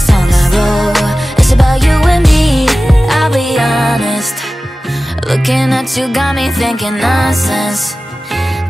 girls on the road. It's about you and me, I'll be honest. Looking at you got me thinking nonsense.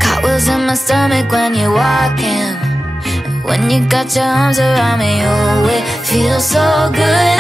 Cartwheels in my stomach when you're walking, When you got your arms around me, oh it feels so good.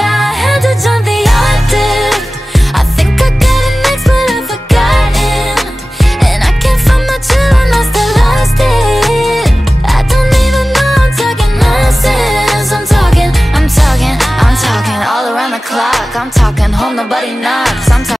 I'm talking home, nobody knocks.